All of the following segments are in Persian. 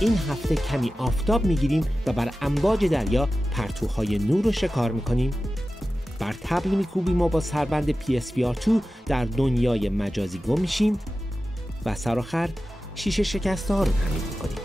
این هفته کمی آفتاب می‌گیریم و بر امواج دریا پرتوهای نور رو شکار می‌کنیم. بر تبل میکوبیم و با سربند PSVR2 در دنیای مجازی گم میشیم و سرآخر شیشه شکسته ها رو تعمیر می‌کنیم.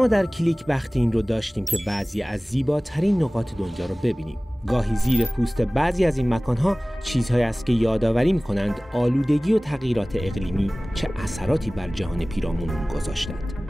ما در کلیک وقتی این رو داشتیم که بعضی از زیباترین نقاط دنیا رو ببینیم. گاهی زیر پوست بعضی از این مکانها چیزهایی است که یادآوری می‌کنند آلودگی و تغییرات اقلیمی چه اثراتی بر جهان پیرامونمون گذاشتند.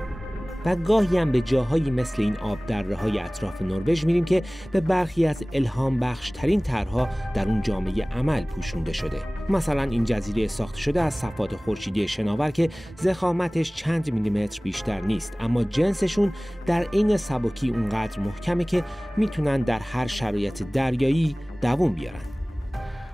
و گاهی هم به جاهایی مثل این آب دره های اطراف نروژ میریم که به برخی از الهام بخش ترین طرحها در اون جامعه عمل پوشونده شده. مثلا این جزیره ساخته شده از صفات خورشیدی شناور که زخامتش چند میلیمتر بیشتر نیست اما جنسشون در عین سبکی اونقدر محکمه که می‌تونن در هر شرایط دریایی دووم بیارن.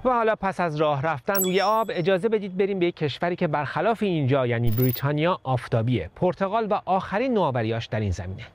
و حالا پس از راه رفتن روی آب اجازه بدید بریم به یک کشوری که برخلاف اینجا یعنی بریتانیا آفتابیه پرتغال و آخرین نوآوریاش در این زمینه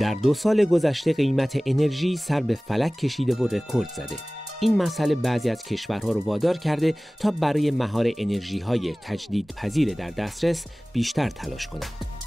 در دو سال گذشته قیمت انرژی سر به فلک کشیده و رکورد زده این مسئله بعضی از کشورها رو وادار کرده تا برای مهار انرژی های تجدید پذیر در دسترس بیشتر تلاش کنند.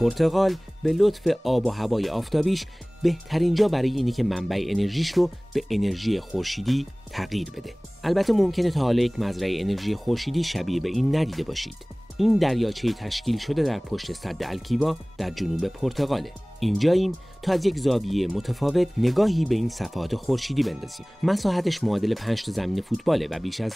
پرتغال به لطف آب و هوای آفتابیش بهترین جا برای اینی که منبع انرژیش رو به انرژی خورشیدی تغییر بده. البته ممکنه تا حالا یک مزرعه انرژی خورشیدی شبیه به این ندیده باشید. این دریاچه تشکیل شده در پشت سد الکیوا در جنوب پرتغاله. اینجاییم تا از یک زاویه متفاوت نگاهی به این صفحات خورشیدی بندازیم. مساحتش معادل 5 تا زمین فوتباله و بیش از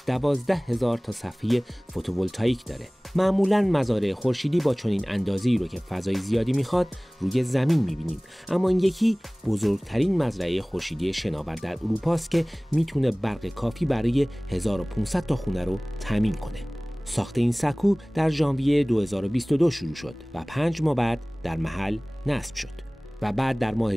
دوازده هزار تا صفحه فوتوولتایک داره. معمولا مزارع خورشیدی با چنین اندازه‌ای رو که فضای زیادی می‌خواد روی زمین می‌بینیم اما این یکی بزرگترین مزرعه خورشیدی شناور در اروپا است که می‌تونه برق کافی برای 1500 تا خونه رو تامین کنه ساخت این سکو در ژانویه 2022 شروع شد و پنج ماه بعد در محل نصب شد و بعد در ماه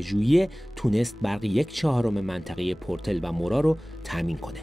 ژوئیه تونست برق یک چهارم منطقه پورتل و مورا رو تامین کنه.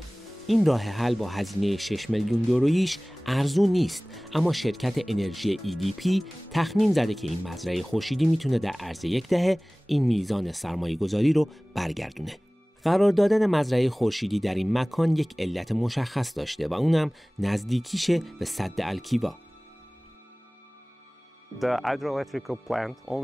این راه حل با هزینه 6 میلیون یورویش ارزون نیست اما شرکت انرژی EDP تخمین زده که این مزرعه خورشیدی می‌تونه در عرض یک دهه این میزان سرمایه گذاری رو برگردونه. قرار دادن مزرعه خورشیدی در این مکان یک علت مشخص داشته و اونم نزدیکیشه به صد الکیوا.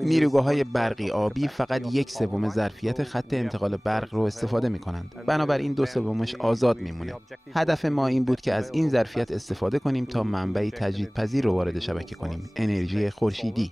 نیروگاه های برقی آبی فقط یک سوم ظرفیت خط انتقال برق رو استفاده می کنند بنابراین دو سومش آزاد میمونه. هدف ما این بود که از این ظرفیت استفاده کنیم تا منبعی تجدیدپذیر رو وارد شبکه کنیم. انرژی خورشیدی.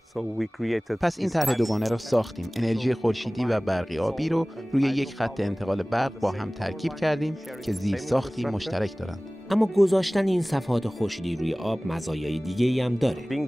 پس این طرح دوگانه رو ساختیم. انرژی خورشیدی و برقی آبی رو روی یک خط انتقال برق با هم ترکیب کردیم که زیر ساختی مشترک دارند. اما گذاشتن این صفحات خورشیدی روی آب مزایای دیگه ای هم داره.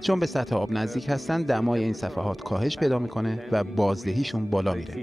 چون به سطح آب نزدیک هستن دمای این صفحات کاهش پیدا می‌کنه و بازدهیشون بالا میره.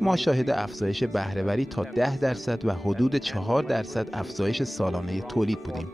ما شاهد افزایش بهرهوری تا 10 درصد و حدود 4 درصد افزایش سالانه تولید بودیم.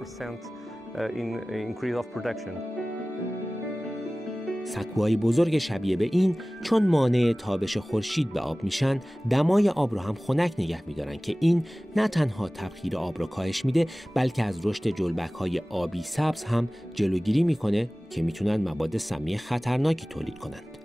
سکوهای بزرگ شبیه به این چون مانع تابش خورشید به آب میشن دمای آب رو هم خنک نگه میدارن که این نه تنها تبخیر آب رو کاهش میده بلکه از رشد جلبک های آبی سبز هم جلوگیری می‌کنه که می‌تونن مواد سمی خطرناکی تولید کنند.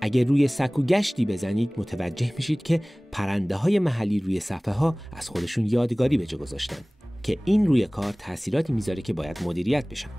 اگر روی سکو گشتی بزنید متوجه میشید که پرنده های محلی روی صفحه ها از خودشون یادگاری به جا گذاشتن که این روی کار تاثیراتی می‌ذاره که باید مدیریت بشن.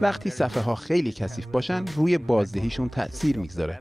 وقتی صفحه ها خیلی کثیف باشن روی بازدهیشون تاثیر می‌گذاره.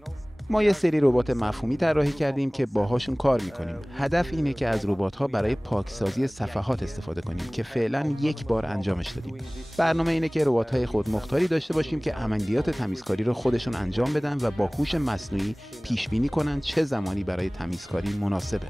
ما یه سری ربات مفهومی طراحی کردیم که باهاشون کار می‌کنیم. هدف اینه که از ربات ها برای پاکسازی صفحات استفاده کنیم که فعلا یک بار انجامش دادیم. برنامه اینه که ربات های خودمختاری داشته باشیم که عملیات تمیزکاری رو خودشون انجام بدن و با هوش مصنوعی پیش بینی کنن چه زمانی برای تمیزکاری مناسبه.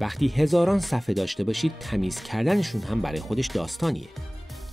وقتی هزاران صفحه داشته باشید تمیز کردنشون هم برای خودش داستانیه.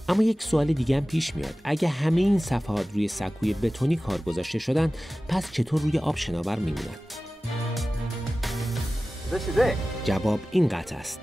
اما یک سوال دیگه هم پیش میاد. اگه همه این صفحات روی سکوی بتونی کار گذاشته شدن پس چطور روی آب شناور میمونن؟ جواب این قطع است.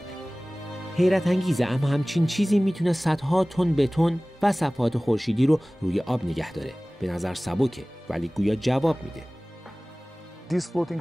حیرت انگیزه اما همچین چیزی می‌تونه صدها تن بتون و صفحات خورشیدی رو روی آب نگه داره. به نظر سبکه ولی گویا جواب میده.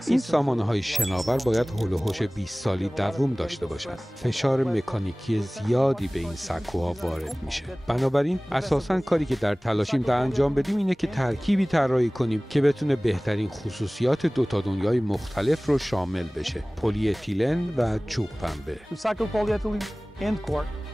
این سامانه های شناور باید هول و 20 سالی دووم داشته باشند. فشار مکانیکی زیادی به این سکوها وارد میشه. بنابراین اساسا کاری که در تلاشیم در انجام بدیم اینه که ترکیبی طراحی کنیم که بتونه بهترین خصوصیات دو تا دنیای مختلف رو شامل بشه. پلی اتیلن و چوب پنبه.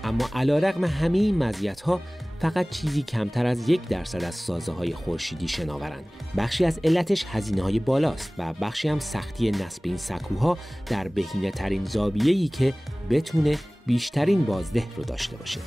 اما علیرغم همه این مزیت‌ها فقط چیزی کمتر از یک درصد از سازه های خورشیدی شناورند. بخشی از علتش هزینه های بالاست و بخشی هم سختی نصب این سکوها در بهینه ترین زاویه‌ای که بتونه بیشترین بازده رو داشته باشه.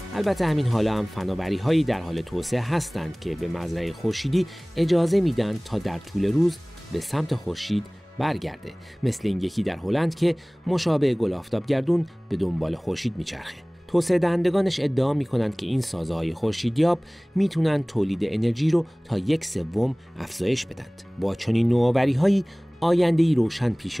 البته همین حالا هم فناوری هایی در حال توسعه هستند که به مزرعه خورشیدی اجازه میدن تا در طول روز به سمت خورشید برگرده مثل این یکی در هلند که مشابه گل آفتابگردون به دنبال خورشید میچرخه توسعه دهندگانش ادعا می کنند که این سازه های خورشیدیاب می‌تونن تولید انرژی رو تا یک سوم افزایش بدند. با چنین نوآوری هایی آینده ای روشن پیش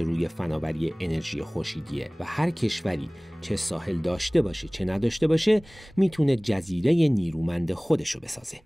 روی فناوری انرژی خورشیدیه و هر کشوری چه ساحل داشته باشه چه نداشته باشه می‌تونه جزیره نیرومند خودشو بسازه.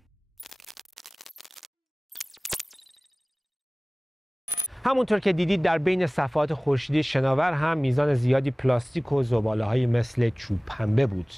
همونطور که دیدید در بین صفحات خورشیدی شناور هم میزان زیادی پلاستیک و زباله های مثل چوب پنبه بود.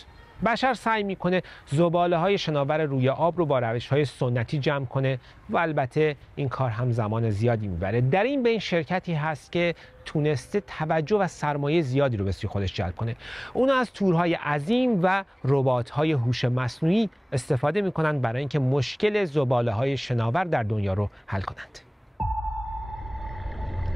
بشر سعی می‌کنه زباله های شناور روی آب رو با روش های سنتی جمع کنه و البته این کار هم زمان زیادی می‌بره. در این بین شرکتی هست که تونسته توجه و سرمایه زیادی رو به سوی خودش جلب کنه. اون از تورهای عظیم و ربات های هوش مصنوعی استفاده می‌کنن برای اینکه مشکل زباله های شناور در دنیا رو حل کنند.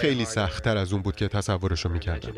خیلی سختتر از اون بود که تصورشو می‌کردم.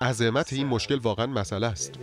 عظمت این مشکل واقعا مسئله است.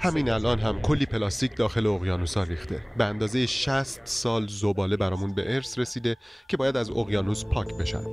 همین الان هم کلی پلاستیک داخل اقیانوس ها ریخته به اندازه 60 سال زباله برامون به ارث رسیده که باید از اقیانوس پاک بشن.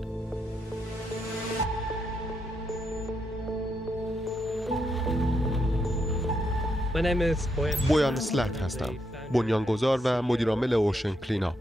بویان سلت هستم. بنیانگذار و مدیرعامل اوشن کلینا.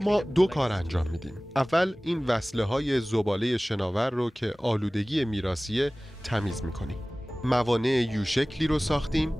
ما دو کار انجام میدیم. اول این وصله های زباله شناور رو که آلودگی میراثیه تمیز می‌کنیم. موانع یو شکلی رو ساختیم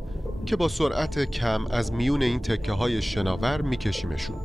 که با سرعت کم از میون این تکه های شناور میکشیمشون.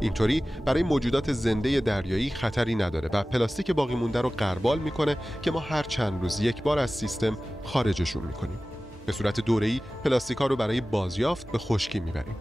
اینطوری برای موجودات زنده دریایی خطری نداره و پلاستیک باقی مونده رو قربال می‌کنه که ما هر چند روز یک بار از سیستم خارجشون می‌کنیم. به صورت دوره‌ای پلاستیک ها رو برای بازیافت به خشکی می‌بریم.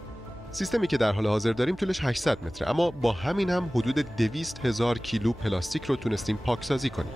سیستمی که در حال حاضر داریم طولش 800 متره اما با همین هم حدود 200 هزار کیلو پلاستیک رو تونستیم پاکسازی کنیم.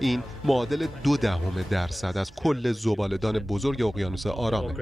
این معادل دو دهم درصد از کل زبالدان بزرگ اقیانوس آرامه.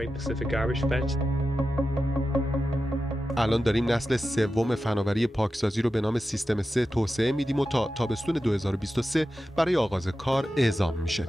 الان داریم نسل سوم فناوری پاکسازی رو به نام سیستم 3 توسعه میدیم و تا تابستون 2023 برای آغاز کار اعزام میشه.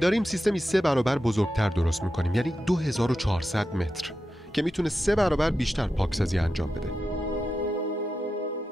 داریم سیستمی سه برابر بزرگتر درست می‌کنیم یعنی 2400 متر که می‌تونه سه برابر بیشتر پاکسازی انجام بده.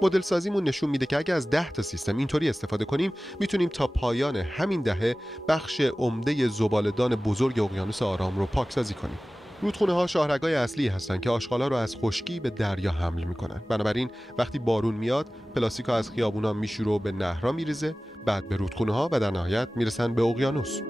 مدل سازیمون نشون میده که اگه از 10 تا سیستم اینطوری استفاده کنیم می‌تونیم تا پایان همین دهه بخش عمده زبالدان بزرگ اقیانوس آرام رو پاکسازی کنیم. رودخونه ها شاهرگای اصلی هستند که آشغالا رو از خشکی به دریا حمل می‌کنن. بنابراین وقتی بارون میاد پلاستیک ها از خیابونا میشوره و به نهرها میریزه بعد به رودخونه ها و در نهایت می‌رسن به اقیانوس.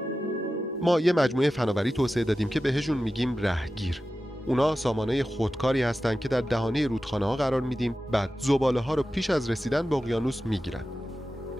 ما یه مجموعه فناوری توسعه دادیم که بهشون میگیم رهگیر. اونا سامانه خودکاری هستند که در دهانه رودخانه ها قرار میدیم. بعد زباله ها رو پیش از رسیدن به اقیانوس می‌گیرن.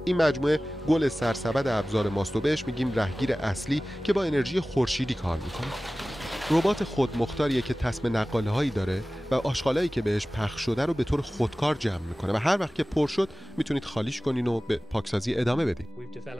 این مجموعه گل سرسبد ابزار ماست و بهش میگیم رهگیر اصلی که با انرژی خورشیدی کار می‌کنه. ربات خودمختاریه که تصم نقاله هایی داره و آشغالایی که بهش پخش شده رو به طور خودکار جمع می‌کنه و هر وقت که پر شد می‌تونید خالیش کنین و به پاکسازی ادامه بدین.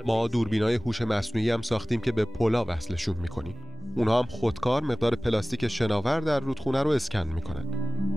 ما دوربینای هوش مصنوعی هم ساختیم که به پلا وصلشون می‌کنیم. اونها هم خودکار مقدار پلاستیک شناور در رودخونه رو اسکن می‌کنن.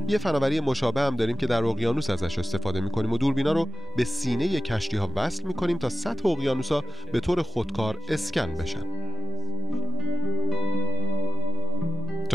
یه فناوری مشابه هم داریم که در اقیانوس ازش استفاده می‌کنیم و دوربینا رو به سینه کشتی ها وصل می‌کنیم تا سطح اقیانوس ها به طور خودکار اسکن بشن.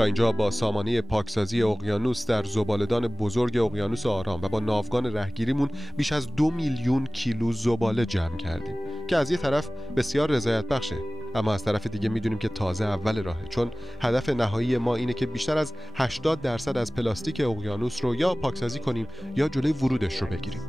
اینجا با سامانه پاکسازی اقیانوس در زبالدان بزرگ اقیانوس آرام و با ناوگان رهگیریمون بیش از دو میلیون کیلو زباله جمع کردیم که از یه طرف بسیار رضایت بخشه. اما از طرف دیگه می‌دونیم که تازه اول راهه چون هدف نهایی ما اینه که بیشتر از 80 درصد از پلاستیک اقیانوس رو یا پاکسازی کنیم یا جلوی ورودش رو بگیریم.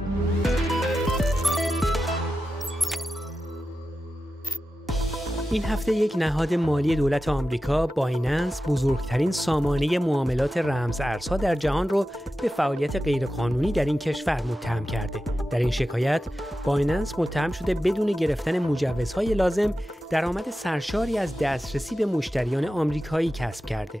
این هفته یک نهاد مالی دولت آمریکا بایننس بزرگترین سامانه معاملات رمز ارزها در جهان رو به فعالیت غیرقانونی در این کشور متهم کرده. در این شکایت بایننس متهم شده بدون گرفتن مجوزهای لازم درآمد سرشاری از دسترسی به مشتریان آمریکایی کسب کرده.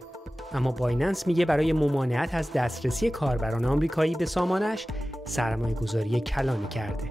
اما بایننس میگه برای ممانعت از دسترسی کاربران آمریکایی به سامانش سرمایه گذاری کلانی کرده.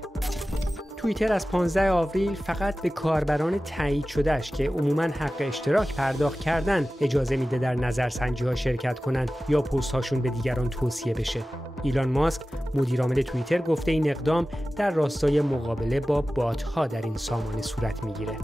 توییتر از 15 آوریل فقط به کاربران تایید شدهش که عموما حق اشتراک پرداخت کردن اجازه میده در نظرسنجی ها شرکت کنند یا پست هاشون به دیگران توصیه بشه. ایلان ماسک مدیرعامل توییتر گفته این اقدام در راستای مقابله با بات ها در این سامانه صورت می‌گیره.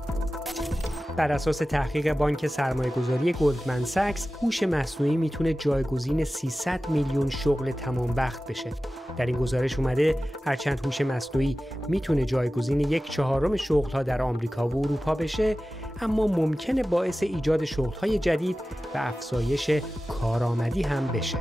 بر اساس تحقیق بانک سرمایه گذاری گلدمن ساکس هوش مصنوعی می‌تونه جایگزین 300 میلیون شغل تمام وقت بشه. در این گزارش اومده هرچند هوش مصنوعی می‌تونه جایگزین یک چهارم شغل ها در آمریکا و اروپا بشه اما ممکنه باعث ایجاد شغل های جدید و افزایش کارآمدی هم بشه.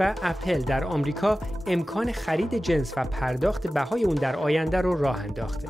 و اپل در آمریکا امکان خرید جنس و پرداخت بهای اون در آینده رو راه انداخته.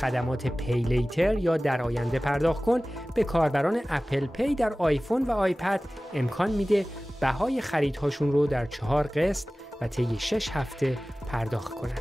خدمات Pay Later یا در آینده پرداخت کن به کاربران Apple Pay در آیفون و آیپد امکان میده بهای خریدهاشون رو در چهار قسط و طی شش هفته پرداخت کنند.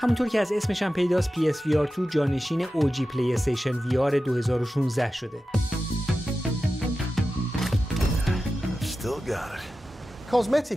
همونطور که از اسمش هم پیداست PSVR2 جانشین OG استیشن VR 2016 شده.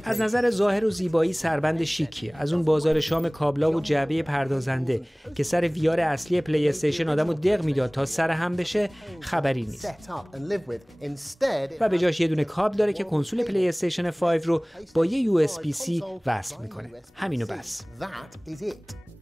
از نظر ظاهر و زیبایی سربند شیکیه از اون بازار شام کابلا و جعبه پردازنده که سر VR اصلی پلی استیشن آدمو دق می‌داد تا سر هم بشه خبری نیست. و به جاش یه دونه کابل داره که کنسول پلی استیشن 5 رو با یه یو اس سی وصل می‌کنه. همینو بس.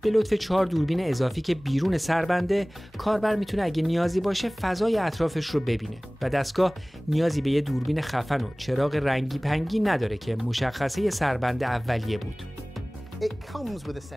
به لطف چهار دوربین اضافی که بیرون سربنده کاربر می‌تونه اگه نیازی باشه فضای اطرافش رو ببینه. و دستگاه نیازی به یه دوربین خفن و چراغ رنگی پنگی نداره که مشخصه سربنده اولیه بود.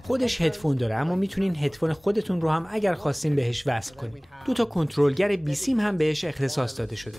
خودش هدفون داره اما می‌تونین هدفون خودتون رو هم اگر خواستین بهش وصل کنید دو تا کنترلگر بیسیم هم بهش اختصاص داده شده.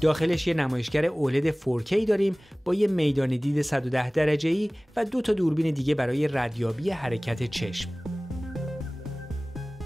داخلش یه نمایشگر OLED 4K داریم با یه میدان دید 110 درجه ای و دو تا دوربین دیگه برای ردیابی حرکت چشم.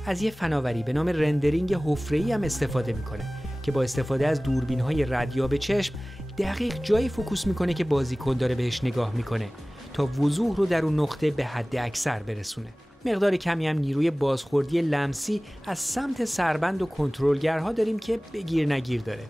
از یه فناوری به نام rendering حفره‌ای هم استفاده می‌کنه که با استفاده از دوربین های ردیاب چشم دقیق جایی فوکوس می‌کنه که بازیکن داره بهش نگاه می‌کنه تا وضوح رو در اون نقطه به حد اکثر برسونه. مقدار کمی هم نیروی بازخوردی لمسی از سمت سربند و کنترلگرها داریم که بگیر نگیر داره.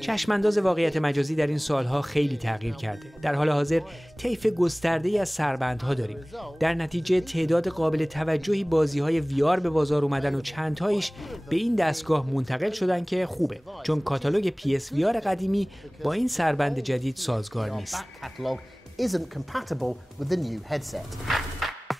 چشمانداز واقعیت مجازی در این سالها خیلی تغییر کرده. در حال حاضر طیف گسترده از سربندها داریم. در نتیجه تعداد قابل توجهی بازی های ویار به بازار اومدن و چندتایش به این دستگاه منتقل شدن که خوبه چون کاتالوگ PS VR قدیمی با این سربند جدید سازگار نیست.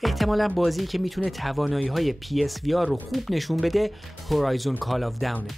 احتمالا بازی که می‌تونه توانایی های PSVR رو خوب نشون بده Horizon Call of the Mountain ه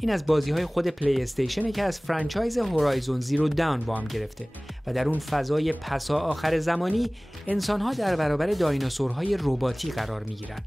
این از بازی های خود پلی استیشنه که از فرانچایز Horizon Zero Dawn وام گرفته و در اون فضای پسا آخر زمانی انسان ها در برابر دایناسورهای رباتی قرار می‌گیرن.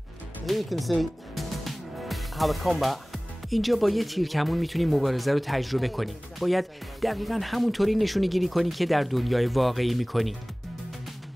اینجا با یه تیرکمون می‌تونی مبارزه رو تجربه کنی باید دقیقا همونطوری نشونی گیری کنی که در دنیای واقعی می‌کنی.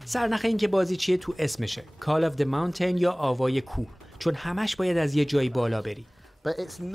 سرنخ این که بازی چیه تو اسمشه. Call of the Mountain یا آوای کوه چون همش باید از یه جایی بالا بری.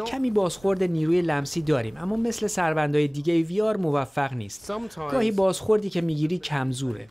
کمی بازخورد نیروی لمسی داریم اما مثل سربندهای دیگه ویار موفق نیست. گاهی بازخوردی که می‌گیری کمزوره.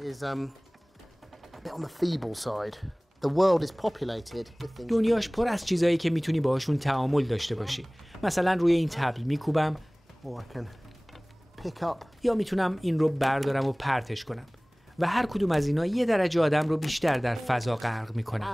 um, دنیاش پر از چیزایی که می‌تونی باهاشون تعامل داشته باشی. مثلا روی این تبل میکوبم. یا می‌تونم این رو بردارم و پرتش کنم. و هر کدوم از اینا یه درجه آدم رو بیشتر در فضا غرق می‌کنن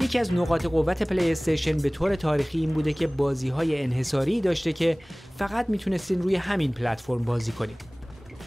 یکی از نقاط قوت پلی استیشن به طور تاریخی این بوده که بازی های انحصاری داشته که فقط می‌تونستین روی همین پلتفرم بازی کنید.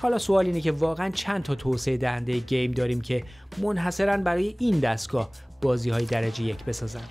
حالا سوال اینه که واقعا چند تا توسعه دهنده گیم داریم که منحصرا برای این دستگاه بازی های درجه یک بسازن.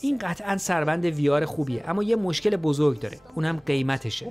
این قطعا سربند ویار خوبیه اما یه مشکل بزرگ داره. اونم قیمتشه.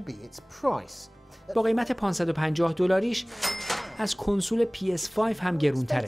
با قیمت 550 دلاریش از کنسول PS5 هم گرونتره.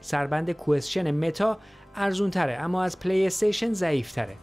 سربند کوئسشن متا ارزون تره اما از پلی استیشن ضعیف تره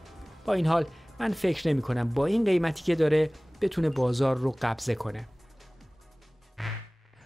با این حال من فکر نمی کنم با این قیمتی که داره بتونه بازار رو قبضه کنه.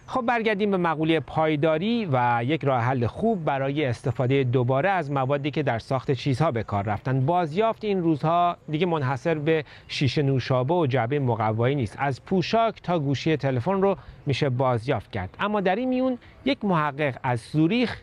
خب برگردیم به مقوله پایداری و یک راه حل خوب برای استفاده دوباره از موادی که در ساخت چیزها به کار رفتن. بازیافت این روزها دیگه منحصر به شیشه نوشابه و جعبه مقوایی نیست. از پوشاک تا گوشی تلفن رو میشه بازیافت کرد. اما در این میون یک محقق از زوریخ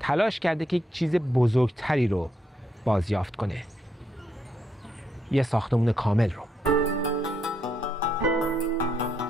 تلاش کرده که یک چیز بزرگتری رو بازیافت کنه. یه ساختمون کامل رو.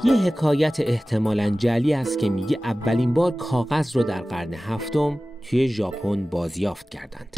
یه حکایت احتمالا جلی است که میگه اولین بار کاغذ رو در قرن هفتم توی ژاپن بازیافت کردند.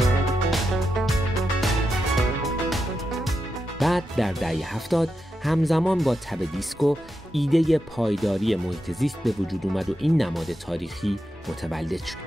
بعد در دهه هفتاد همزمان با تب دیسکو ایده پایداری محیط زیست به وجود اومد و این نماد تاریخی متولد شد.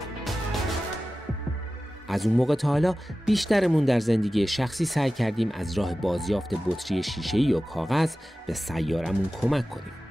از اون موقع تا حالا بیشترمون در زندگی شخصی سعی کردیم از راه بازیافت بطری شیشه‌ای و کاغذ به سیارمون کمک کنیم.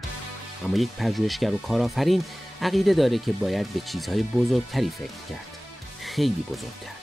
اما یک پژوهشگر و کارآفرین عقیده داره که باید به چیزهای بزرگتری فکر کرد. خیلی بزرگتر.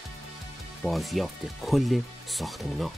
بازیافت کل ساختمونا.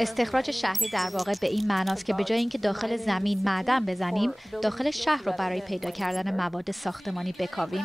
استخراج شهری در واقع به این معناست که به جای اینکه داخل زمین معدن بزنیم داخل شهر رو برای پیدا کردن مواد ساختمانی بکاویم.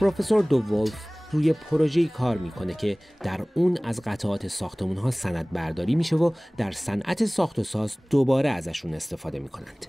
پروفسور دوولف روی پروژه‌ای کار می‌کنه که در اون از قطعات ساختمون ها سند برداری میشه و در صنعت ساخت و ساز دوباره ازشون استفاده می‌کنند.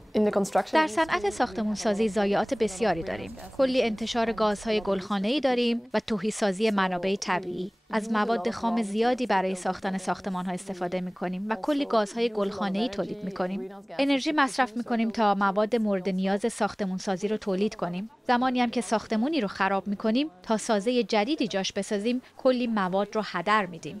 در صنعت ساختمون سازی ضایعات بسیاری داریم. کلی انتشار گازهای گلخانه‌ای داریم و توهی سازی منابع طبیعی. از مواد خام زیادی برای ساختن ساختمان ها استفاده می کنیم و کلی گازهای گلخانه ای تولید می کنیم. انرژی مصرف می کنیم تا مواد مورد نیاز ساختمون سازی رو تولید کنیم. زمانی هم که ساختمونی رو خراب می کنیم تا سازه جدیدی جاش بسازیم کلی مواد رو هدر میدیم.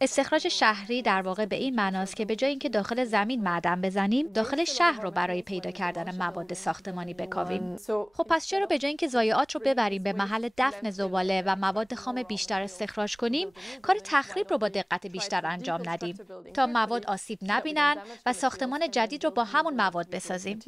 استخراج شهری در واقع به این معناست که به جای اینکه داخل زمین معدن بزنیم داخل شهر رو برای پیدا کردن مواد ساختمانی بکاویم. خب پس چرا به جای اینکه ضایعات رو ببریم به محل دفن زباله و مواد خام بیشتر استخراج کنیم کار تخریب رو با دقت بیشتر انجام ندیم تا مواد آسیب نبینن و ساختمان جدید رو با همون مواد بسازیم.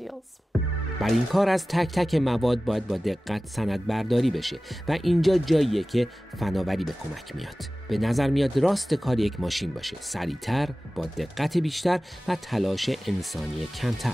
بر این کار از تک تک مواد باید با دقت سند برداری بشه و اینجا جاییه که فناوری به کمک میاد. به نظر میاد راست کار یک ماشین باشه. سریعتر با دقت بیشتر و تلاش انسانی کمتر.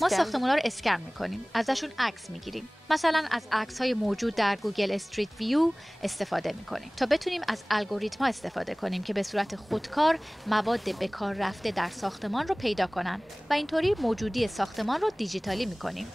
ما ساختمونا رو اسکن می‌کنیم. ازشون عکس می‌گیریم. مثلا از عکس های موجود در گوگل استریت ویو استفاده می‌کنیم. تا بتونیم از الگوریتم استفاده کنیم که به صورت خودکار مواد به کار رفته در ساختمان رو پیدا کنن و اینطوری موجودی ساختمان رو دیجیتالی می‌کنیم.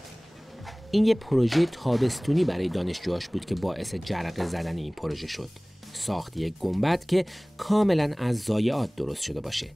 این یه پروژه تابستونی برای دانشجوهاش بود که باعث جرقه زدن این پروژه شد. ساخت یک گنبد که کاملا از ضایعات درست شده باشه.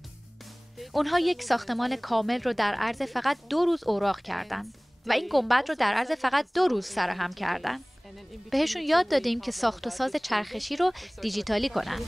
اونها یک ساختمان کامل رو در عرض فقط دو روز اوراق کردن و این گنبد رو در عرض فقط دو روز سرهم کردن. بهشون یاد دادیم که ساخت و ساز چرخشی رو دیجیتالی کنن.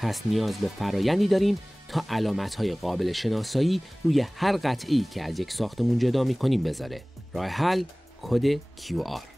پس نیاز به فرایندی داریم تا علامت های قابل شناسایی روی هر قطعی که از یک ساختمون جدا می‌کنیم بذاره. راه حل کد QR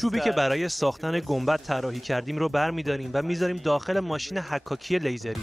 چوبی که برای ساختن گنبد طراحی کردیم رو برمیداریم و می‌ذاریم داخل ماشین حکاکی لیزری.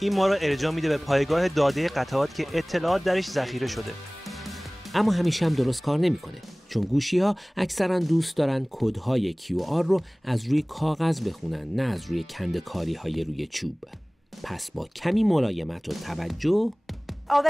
این ما رو ارجاع میده به پایگاه داده قطعات که اطلاعات درش ذخیره شده. اما همیشه هم درست کار نمی‌کنه چون گوشی ها اکثرا دوست دارن کدهای QR رو از روی کاغذ بخونن نه از روی کندکاری های روی چوب. پس با کمی ملایمت و توجه Oh,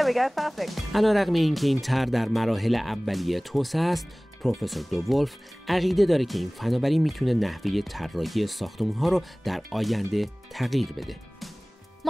علا رقم این که این تر در مراحل اولیه توسعه است پروفسور دوولف عقیده داره که این فناوری می‌تونه نحوه طراحی ساختمون ها رو در آینده تغییر بده.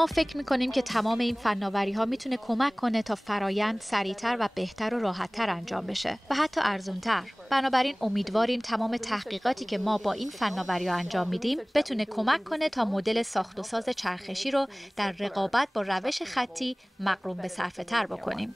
ما فکر می‌کنیم که تمام این فناوری ها می‌تونه کمک کنه تا فرایند سریعتر و بهتر و راحتتر انجام بشه و حتی ارزونتر. بنابراین امیدواریم تمام تحقیقاتی که ما با این فناوری ها انجام میدیم بتونه کمک کنه تا مدل ساخت و ساز چرخشی رو در رقابت با روش خطی مقروم به صرفه تر بکنیم.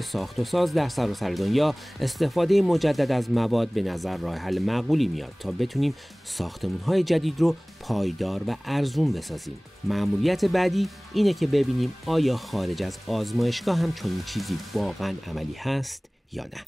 ساخت و ساز در سراسر دنیا استفاده مجدد از مواد به نظر راه حل معقولی میاد تا بتونیم ساختمون های جدید رو پایدار و ارزون بسازیم. معمولیت بعدی اینه که ببینیم آیا خارج از آزمایشگاه هم چنین چیزی واقعا عملی هست یا نه.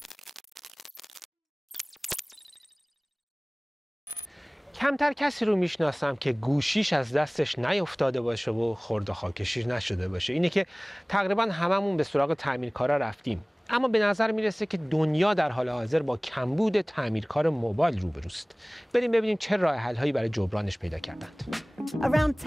کمتر کسی رو می‌شناسم که گوشیش از دستش نیفتاده باشه و خورد خاکشیر نشده باشه. اینه که تقریبا هممون به سراغ تعمیرکارا رفتیم. اما به نظر می‌رسه که دنیا در حال حاضر با کمبود تعمیرکار موبایل روبروست. بریم ببینیم چه راه حل هایی برای جبرانش پیدا کردند.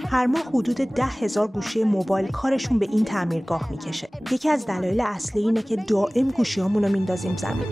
هر ماه حدود ده هزار گوشی موبایل کارشون به این تعمیرگاه می‌کشه. یکی از دلایل اصلی اینه که دائم گوشیامون رو میندازیم زمین.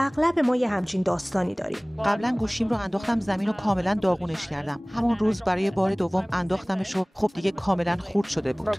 اغلب ما یه همچین داستانی داریم. قبلا گوشیم رو انداختم زمین و کاملا داغونش کردم. همون روز برای بار دوم انداختمش و خب دیگه کاملا خورد شده بود.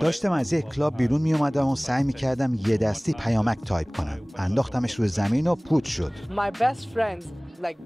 داشتم از یک کلاب بیرون می اومدم و سعی می کردم یه دستی پیامک تایپ کنم. انداختمش روی زمین و پوت شد.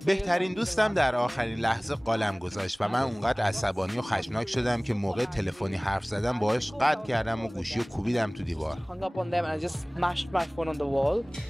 بهترین دوستم در آخرین لحظه قالم گذاشت و من اونقدر عصبانی و خشمناک شدم که موقع تلفنی حرف زدم باهاش قطع کردم و گوشی و کوبیدم تو دیوار.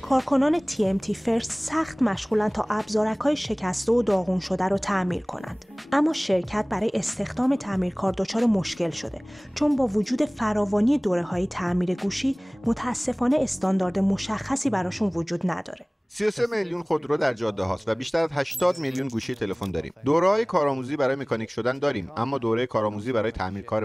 کارکنان TMT First سخت مشغولن تا ابزارک های شکسته و داغون شده رو تعمیر کنند. اما شرکت برای استخدام تعمیرکار دچار مشکل شده چون با وجود فراوانی دوره های تعمیر گوشی متاسفانه استاندارد مشخصی براشون وجود نداره. 33 میلیون خودرو در جاده هاست و بیشتر از 80 میلیون گوشی تلفن داریم. دوره کارآموزی برای مکانیک شدن داریم اما دوره کارآموزی برای تعمیرکار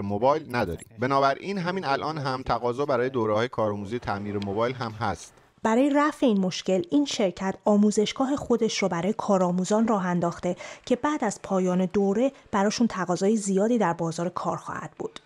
موبایل نداریم. بنابراین همین الان هم تقاضا برای دوره کارآموزی تعمیر موبایل هم هست. برای رفع این مشکل این شرکت آموزشگاه خودش رو برای کارآموزان راه انداخته که بعد از پایان دوره براشون تقاضای زیادی در بازار کار خواهد بود.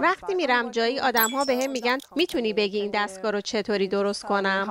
وقتی میرم جایی آدم ها به هم میگن می‌تونی بگی این دستگاه رو چطوری درست کنم؟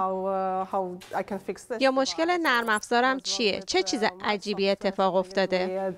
یا مشکل نرم افزارم چیه؟ چه چیز عجیبی اتفاق افتاده؟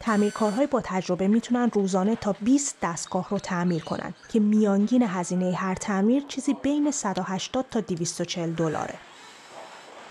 تعمیرکارهای با تجربه می‌تونن روزانه تا 20 دستگاه رو تعمیر کنن که میانگین هزینه هر تعمیر چیزی بین 180 تا 240 دلاره.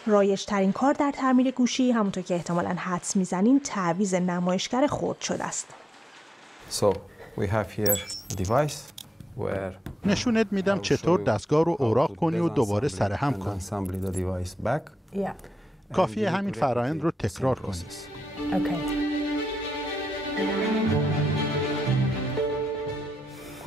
رایج ترین کار در تعمیر گوشی همونطور که احتمالا حدس می‌زنین تعویز نمایشگر خرد شده است. So, we have here device where نشونت میدم چطور دستگاه رو اوراق کنی و دوباره سرهم کنی. کافیه همین فرایند رو تکرار کنی.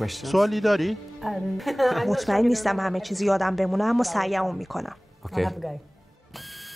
سوالی داری؟ مطمئن نیستم همه چیزی یادم بمونه اما سعیم می‌کنم.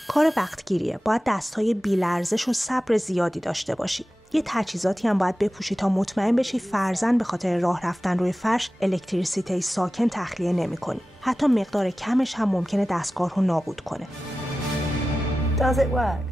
کار وقتگیریه. باید دستهای بیلرزش و صبر زیادی داشته باشی. یه تجهیزاتی هم باید بپوشی تا مطمئن بشی فرزن به خاطر راه رفتن روی فرش الکتریسیته ساکن تخلیه نمی کنی. حتی مقدار کمش هم ممکنه دستگاه رو نابود کنه.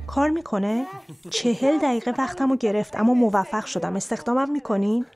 کار می‌کنه؟ چهل دقیقه وقتم رو گرفت اما موفق شدم استخدامم می‌کنین؟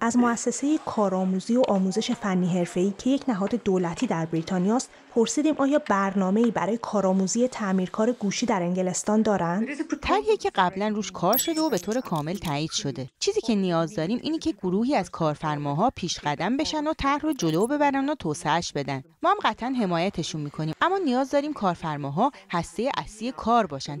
از مؤسسه کارآموزی و آموزش فنی حرفه‌ای که یک نهاد دولتی در بریتانیا است پرسیدیم آیا برنامه‌ای برای کارآموزی تعمیرکار گوشی در انگلستان دارند طرحی که قبلا روش کار شده و به طور کامل تایید شده. چیزی که نیاز داریم اینه که گروهی از کارفرماها پیش قدم بشن و طرح رو جلو ببرن و توسعهش بدن. ما هم قطعا حمایتشون می‌کنیم. اما نیاز داریم کارفرماها هسته اصلی کار باشن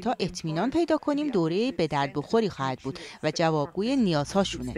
تا اطمینان پیدا کنیم دوره به درد بخوری خواهد بود و جوابگوی نیازهاشونه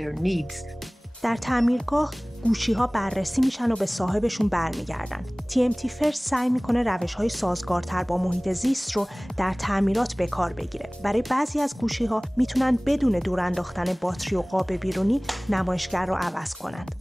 در تعمیرگاه گوشی ها بررسی میشن و به صاحبشون برمیگردن. TMT فرست سعی می‌کنه روش های سازگارتر با محیط زیست رو در تعمیرات به کار بگیره. برای بعضی از گوشی ها می‌تونن بدون دور انداختن باتری و قاب بیرونی نمایشگر رو عوض کنند.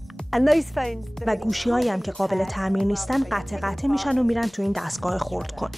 و گوشی هایی هم که قابل تعمیر نیستن قطع قطع میشن و میرن تو این دستگاه خورد کن.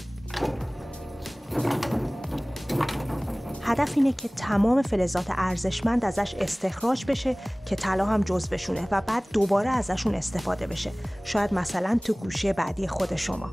هدف اینه که تمام فلزات ارزشمند ازش استخراج بشه که طلا هم جزوشونه و بعد دوباره ازشون استفاده بشه. شاید مثلا تو گوشی بعدی خود شما.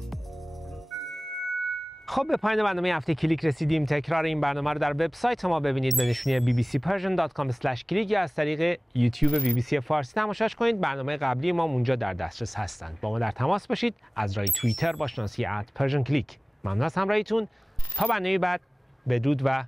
خب به پایان برنامه هفته کلیک رسیدیم. تکرار این برنامه رو در وبسایت ما ببینید. به نشونی bbcpersian.com/click یا از طریق یوتیوب BBC فارسی تماشاش کنید. برنامه قبلی ما اونجا در دسترس هستند. با ما در تماس باشید. از راه توییتر با شناسی @persianclick. ممنون از همراهیتون. تا برنامه بعد بدرود و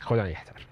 خلونا نحتار